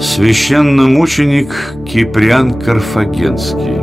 Священномученик Киприан Карфагенский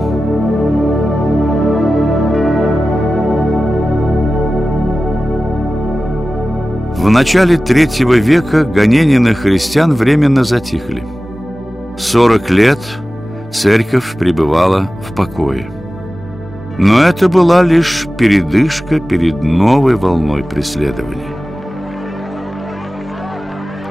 В начале третьего века гонения на христиан временно затихли. Сорок лет церковь пребывала в покое. Но это была лишь передышка перед новой волной преследований.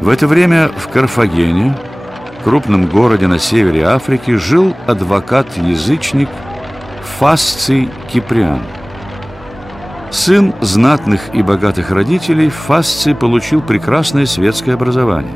В это время в Карфагене, крупном городе на севере Африки, жил адвокат-язычник Фасций Киприан. Сын знатных и богатых родителей, Фасций получил прекрасное светское образование.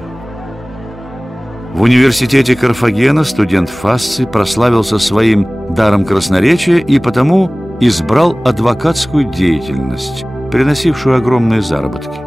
В университете Карфагена студент Фасций прославился своим даром красноречия и потому избрал адвокатскую деятельность, приносившую огромные заработки.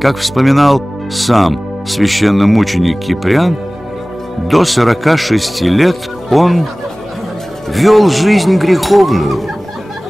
Как вспоминал сам священномученик Киприан, до 46 лет он вел жизнь греховную,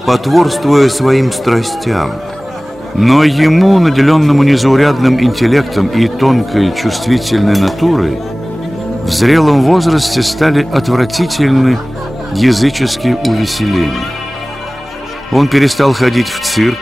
потворствуя своим страстям. Но ему, наделенному незаурядным интеллектом и тонкой чувствительной натурой, в зрелом возрасте стали отвратительны языческие увеселения. Он перестал ходить в цирк,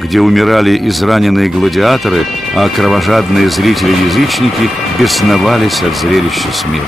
где умирали израненные гладиаторы, а кровожадные зрители-язычники бесновались от зрелища смерти.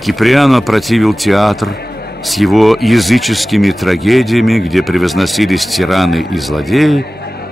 Киприано противил театр с его языческими трагедиями, где превозносились тираны и злодеи,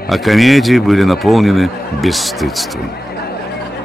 а комедии были наполнены бесстыдством.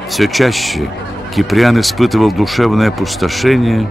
Все чаще Киприан испытывал душевное опустошение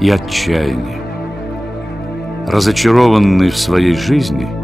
и отчаяние. Разочарованный в своей жизни –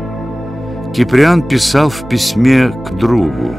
Киприан писал в письме к другу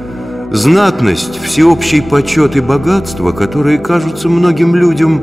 Знатность, всеобщий почет и богатство, которые кажутся многим людям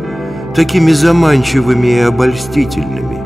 такими заманчивыми и обольстительными,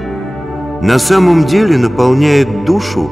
на самом деле наполняет душу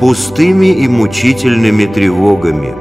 пустыми и мучительными тревогами.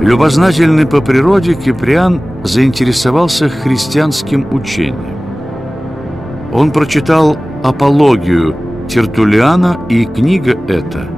Любознательный по природе Киприан заинтересовался христианским учением. Он прочитал «Апологию» Тертулиана, и книга эта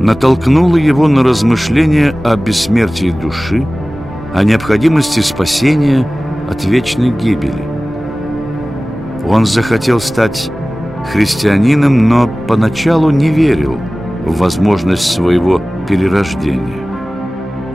натолкнула его на размышления о бессмертии души, о необходимости спасения от вечной гибели. Он захотел стать христианином, но поначалу не верил в возможность своего перерождения.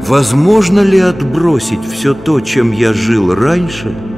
Возможно ли отбросить все то, чем я жил раньше –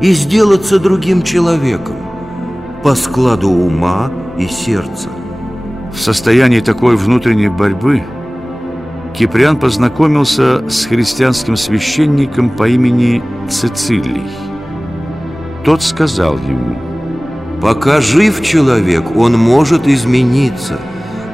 и сделаться другим человеком по складу ума и сердца. В состоянии такой внутренней борьбы Киприан познакомился с христианским священником по имени Цицилий. Тот сказал ему, «Пока жив человек, он может измениться,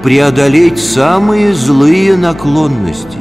преодолеть самые злые наклонности.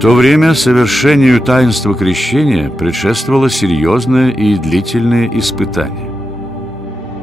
То время совершению таинства крещения предшествовало серьезное и длительное испытание.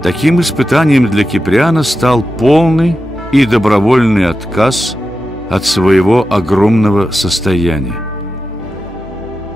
Таким испытанием для Киприана стал полный и добровольный отказ от своего огромного состояния.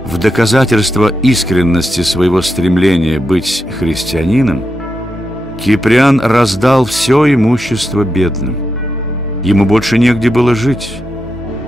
В доказательство искренности своего стремления быть христианином Киприан раздал все имущество бедным. Ему больше негде было жить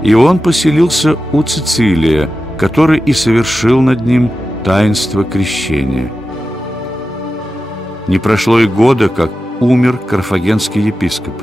и он поселился у Цицилия, который и совершил над ним таинство крещения. Не прошло и года, как умер карфагенский епископ.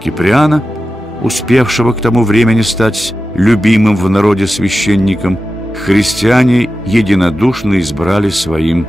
Киприана, успевшего к тому времени стать любимым в народе священником, христиане единодушно избрали своим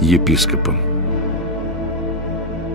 епископом.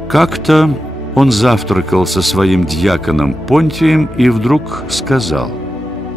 Как-то он завтракал со своим дьяконом Понтием и вдруг сказал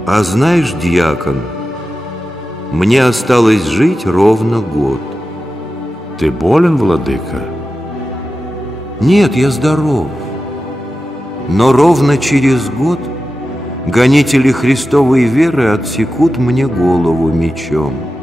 «А знаешь, дьякон, мне осталось жить ровно год». «Ты болен, владыка?» «Нет, я здоров. Но ровно через год гонители Христовой веры отсекут мне голову мечом».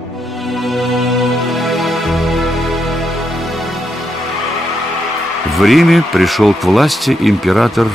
В Риме пришел к власти император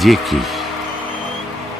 Декий.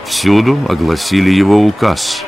Всюду огласили его указ.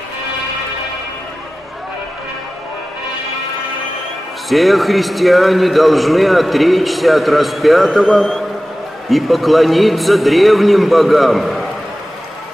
Все христиане должны отречься от распятого и поклониться древним богам.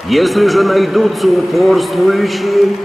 Если же найдутся упорствующие,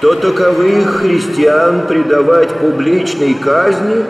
то таковых христиан предавать публичной казни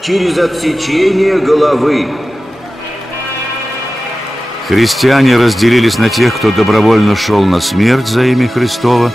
через отсечение головы. Христиане разделились на тех, кто добровольно шел на смерть за имя Христова,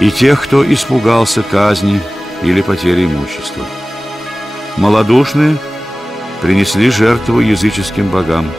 и тех, кто испугался казни или потери имущества. Малодушные принесли жертву языческим богам.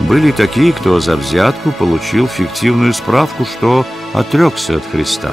Были такие, кто за взятку получил фиктивную справку, что отрекся от Христа.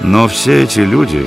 Но все эти люди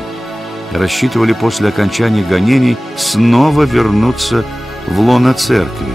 рассчитывали после окончания гонений снова вернуться в лоно церкви.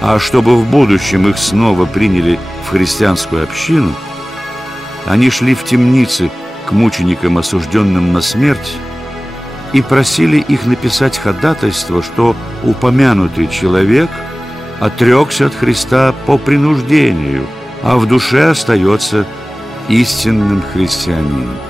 А чтобы в будущем их снова приняли в христианскую общину, они шли в темницы к мученикам, осужденным на смерть, и просили их написать ходатайство, что упомянутый человек отрекся от Христа по принуждению, а в душе остается истинным христианином.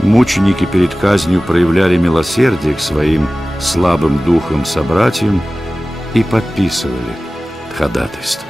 Мученики перед казнью проявляли милосердие к своим слабым духом собратьям и подписывали ходатайство.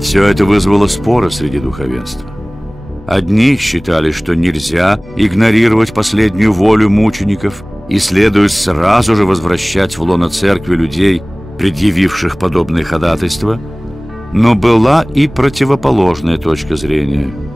Все это вызвало споры среди духовенства. Одни считали, что нельзя игнорировать последнюю волю мучеников и следует сразу же возвращать в лоно церкви людей, предъявивших подобные ходатайства, но была и противоположная точка зрения.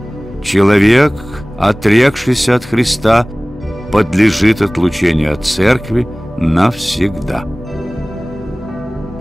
Человек, отрекшийся от Христа, подлежит отлучению от церкви навсегда.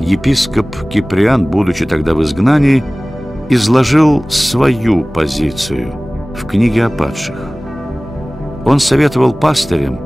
Епископ Киприан, будучи тогда в изгнании, изложил свою позицию в книге о падших. Он советовал пастырям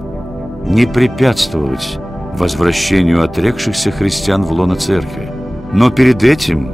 не препятствовать возвращению отрекшихся христиан в лоно церкви, но перед этим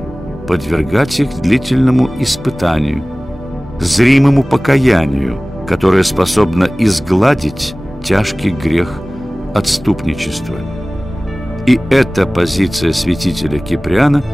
подвергать их длительному испытанию, зримому покаянию, которое способно изгладить тяжкий грех отступничества. И эта позиция святителя Киприана –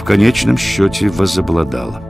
в конечном счете возобладала.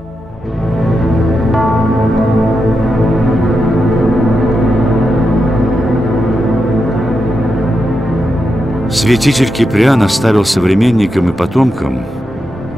Святитель Киприан оставил современникам и потомкам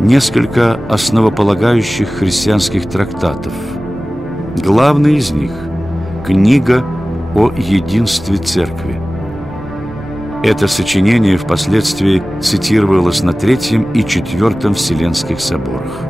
несколько основополагающих христианских трактатов. Главный из них – книга о единстве Церкви – это сочинение впоследствии цитировалось на Третьем и Четвертом Вселенских соборах.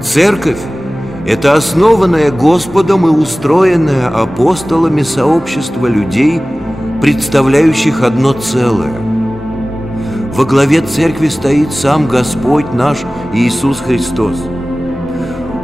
Церковь – это основанное Господом и устроенное апостолами сообщество людей, представляющих одно целое. Во главе церкви стоит сам Господь наш Иисус Христос.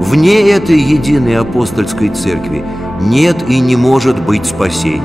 Вне этой единой апостольской церкви нет и не может быть спасения.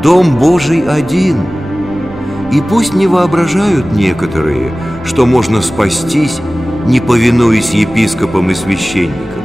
Дом Божий один. И пусть не воображают некоторые, что можно спастись, не повинуясь епископам и священникам.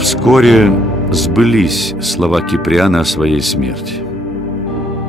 Вскоре сбылись слова Киприана о своей смерти.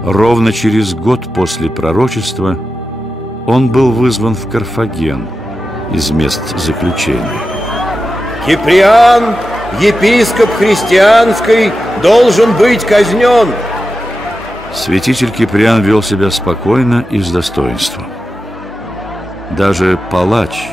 Ровно через год после пророчества он был вызван в Карфаген из мест заключения. Киприан епископ христианской должен быть казнен. Святитель Киприан вел себя спокойно и с достоинством. Даже палач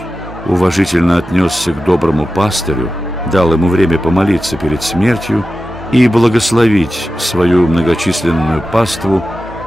уважительно отнесся к доброму пастырю, дал ему время помолиться перед смертью и благословить свою многочисленную паству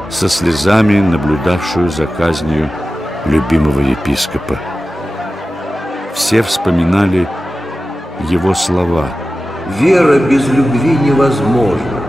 со слезами, наблюдавшую за казнью любимого епископа. Все вспоминали его слова. Вера без любви невозможна.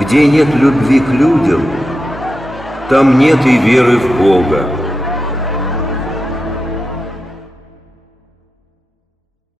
Где нет любви к людям, там нет и веры в Бога.